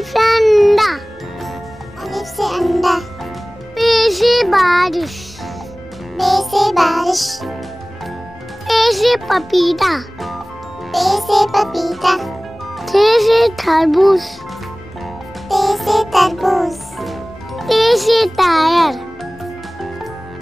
अलिफ से अंडा अलिफ से अंडा पे से बारिश बे से बारिश पे से पपीता पे से पपीता थे से तरबूज ते से तरबूज ते से टायर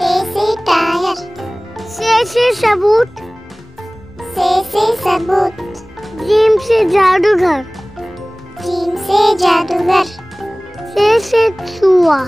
ते से टायर से से सबूत से से सबूत जीम से जादूगर जीम से जादूगर। से से चूहा।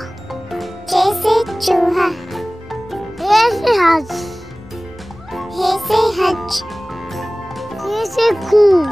चे से चूहा। हे से हज हे से हज हे से खून।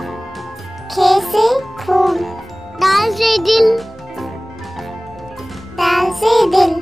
खे से खून। दाल से दिल। दाल से दिल।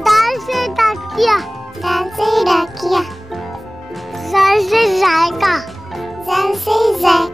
दाल से तकिया दाल से डाकिया। जल से जायका। जल से जायका।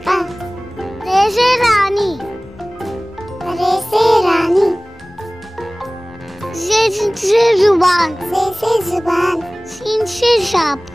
से से ज़ुबान से से ज़ुबान सीन से सांप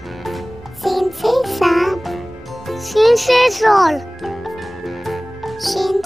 सीन से सांप सीन से सोल शीन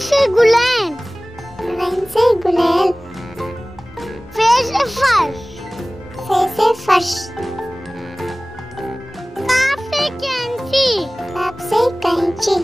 से गुलैन रैन से गुलेल। फे से फर्श फे से फर्श काफ से कैंची। काप से कैंची।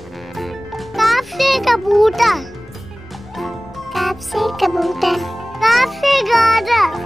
काफ से कबूतर। काप से कबूतर। काफ से गाजर।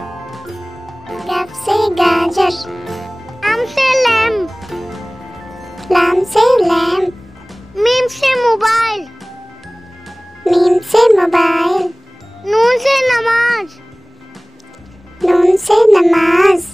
गप से गाजर। आम से लैम्प लाम से लैम्प मीम से मोबाइल। मीम से मोबाइल नून से नमाज़ नून से नमाज़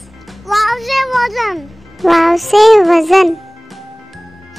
वाव से वज़न वाव से वज़न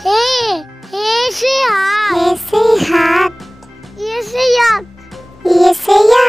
हे हे से हाथ हे से हाथ ये से यक ये से या